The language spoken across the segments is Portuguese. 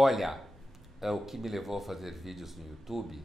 Olha, é, o que me levou a fazer vídeos no YouTube,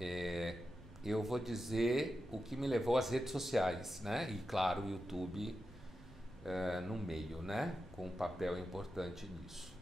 é, eu vou dizer o que me levou às redes sociais, né? E claro, o YouTube é, no meio, né? Com um papel importante nisso.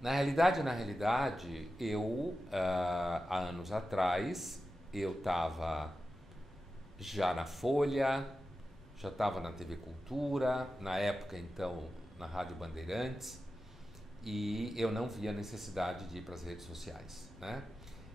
Na realidade, na realidade, eu ah, há anos atrás eu estava já na Folha, já estava na TV Cultura, na época então na Rádio Bandeirantes, e eu não via necessidade de ir para as redes sociais. Né?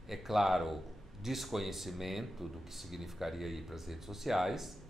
É claro, desconhecimento do que significaria ir para as redes sociais,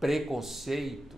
preconceito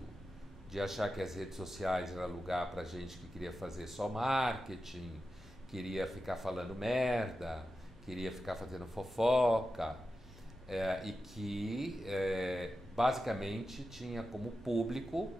de achar que as redes sociais era lugar para gente que queria fazer só marketing, queria ficar falando merda, queria ficar fazendo fofoca, é, e que é, basicamente tinha como público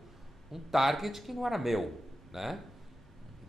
um target que não era meu, né?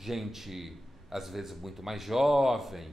Gente às vezes muito mais jovem,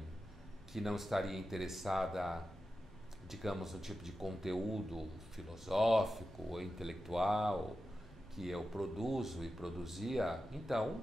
que não estaria interessada, digamos, no tipo de conteúdo filosófico ou intelectual que eu produzo e produzia. Então,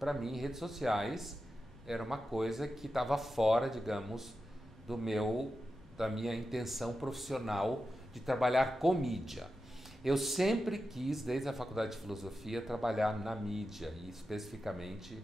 para mim, redes sociais era uma coisa que estava fora, digamos, do meu da minha intenção profissional de trabalhar com mídia. Eu sempre quis, desde a faculdade de filosofia, trabalhar na mídia e especificamente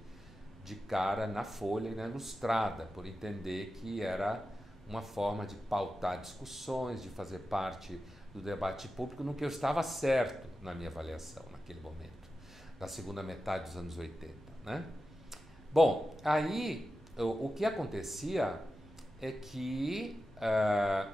de cara na Folha e na Ilustrada, por entender que era uma forma de pautar discussões, de fazer parte do debate público, no que eu estava certo na minha avaliação naquele momento, na segunda metade dos anos 80. Né? Bom, aí o, que acontecia é que uh,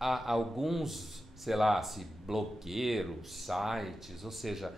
alguns, sei lá, se bloqueiros, sites, ou seja,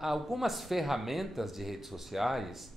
algumas ferramentas de redes sociais,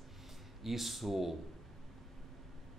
isso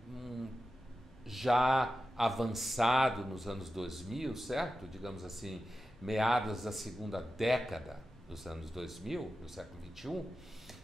hum, já avançado nos anos 2000, certo? Digamos assim, meados da segunda década dos anos 2000, do século 21.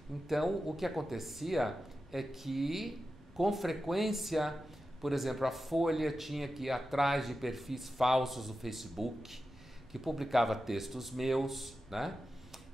Então, o que acontecia é que, com frequência, por exemplo, a Folha tinha que ir atrás de perfis falsos no Facebook, que publicava textos meus, né?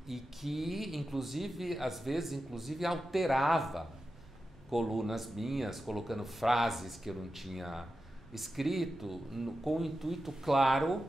E que, inclusive, às vezes, inclusive, alterava colunas minhas, colocando frases que eu não tinha escrito, com o intuito claro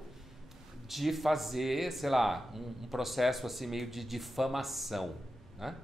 de fazer, sei lá, um, um processo assim meio de difamação, né?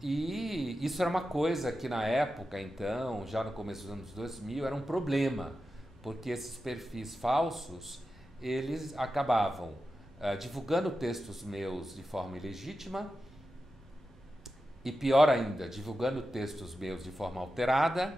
E isso era uma coisa que na época, então, já no começo dos anos 2000, era um problema, porque esses perfis falsos, eles acabavam uh, divulgando textos meus de forma ilegítima e pior ainda, divulgando textos meus de forma alterada.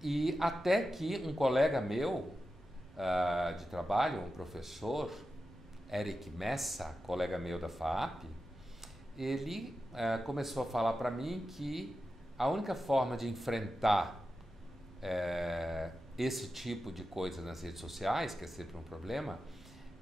E até que um colega meu uh, de trabalho, um professor, Eric Messa, colega meu da FAAP, ele é, começou a falar para mim que a única forma de enfrentar é, esse tipo de coisa nas redes sociais, que é sempre um problema,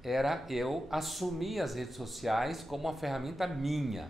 era eu assumir as redes sociais como uma ferramenta minha,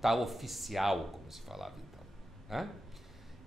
tal oficial, como se falava então. Né?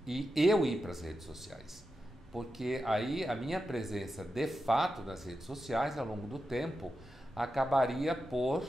E eu ir para as redes sociais. Porque aí a minha presença de fato nas redes sociais, ao longo do tempo, acabaria por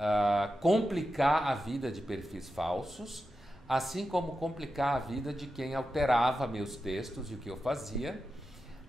uh, complicar a vida de perfis falsos, assim como complicar a vida de quem alterava meus textos e o que eu fazia,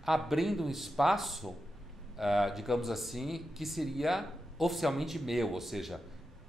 abrindo um espaço, uh, digamos assim, que seria oficialmente meu, ou seja,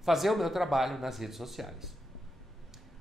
fazer o meu trabalho nas redes sociais.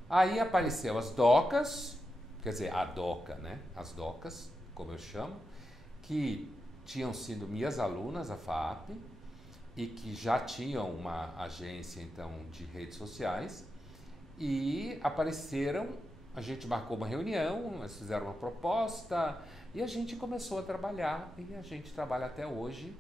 Aí apareceu as docas, quer dizer, a doca, né? As docas, como eu chamo, que tinham sido minhas alunas, a FAP, e que já tinham uma agência então de redes sociais e apareceram, a gente marcou uma reunião, eles fizeram uma proposta e a gente começou a trabalhar e a gente trabalha até hoje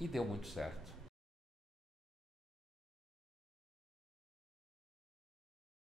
e deu muito certo.